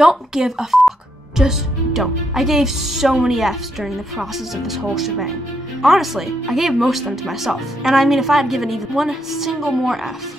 Don't give a fuck. Just don't. I gave so many F's during the process of this whole shebang. Honestly, I gave most of them to myself. And I mean, if I had given even one single more F,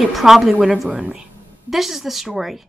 it probably would have ruined me. This is the story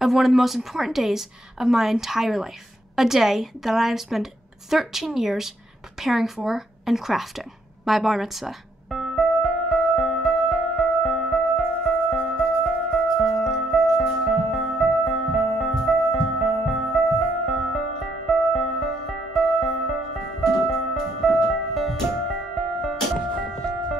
of one of the most important days of my entire life. A day that I have spent 13 years preparing for and crafting. My bar mitzvah.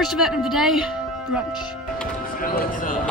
First event of the day, brunch.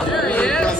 There he is.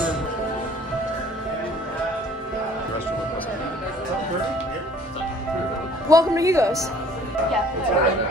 Welcome to Hugo's. Yeah.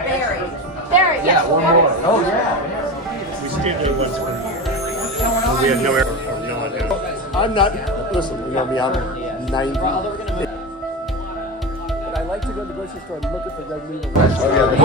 Barry. Barry, yes. Oh, yeah. We still do what's We have no air, no idea. I'm not, listen, you know me, I'm 90. But I like to go to the grocery store and look at the red meat. Oh,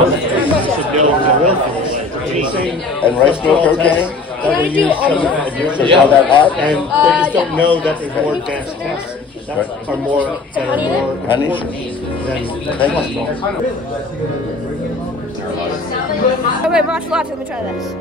yeah, the Should know the willful. And rice milk, okay? That they use some So how that hot? and they uh, just don't know that there's more advanced tests that are more that are more Honey? than Thank you. Okay, matcha latte, let me try this.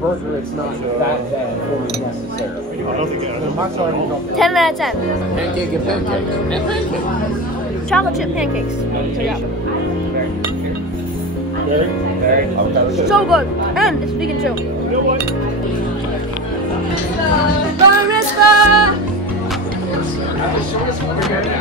Burger, it's not that bad for me necessarily. I don't think that. 10 out of 10. Pancake and pancakes. And pancakes. Chocolate chip pancakes. Check. So good. And it's vegan too. You know what? Bar mitzvah!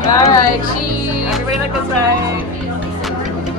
All right, cheese. Everybody look this way.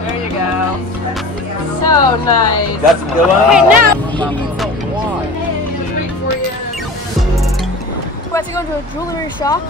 There you go. So nice. That's the one. Okay, now Treat for you. we have to go to a jewelry shop.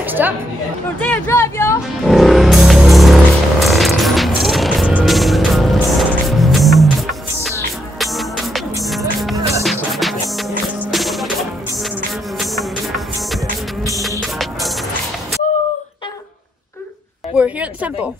Next up, Rodeo Drive, y'all. We're here at the temple.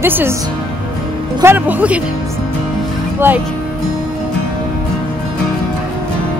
This is incredible. Look at this. Like,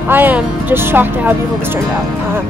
I am just shocked at how beautiful this turned out. Um,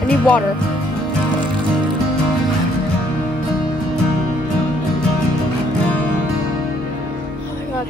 I need water. Oh my god.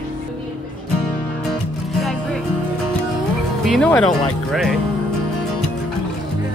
You know I don't like gray.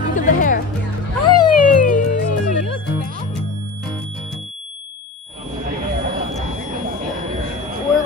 Look at the hair.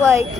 Like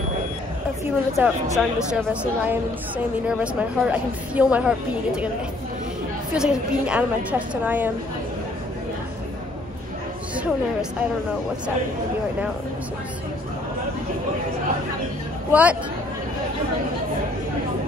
a few minutes out from starting the service and I am insanely nervous. My heart, I can feel my heart beating. It's like, it feels like it's beating out of my chest and I am so nervous. I don't know what's happening to me right now. What?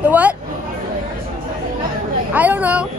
The what? I don't know.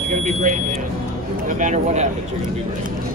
You're gonna be great, man. No matter what happens, you're gonna be great.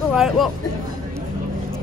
All right, well,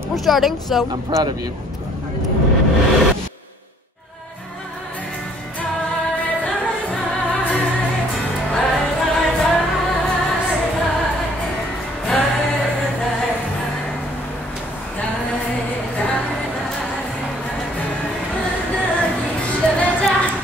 we're starting, so. I'm proud of you.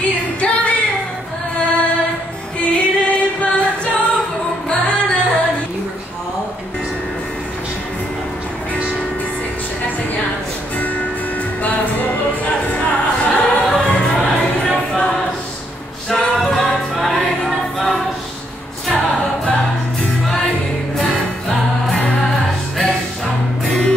You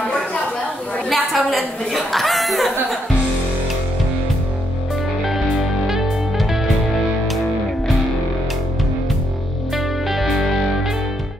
Now, time to end the video.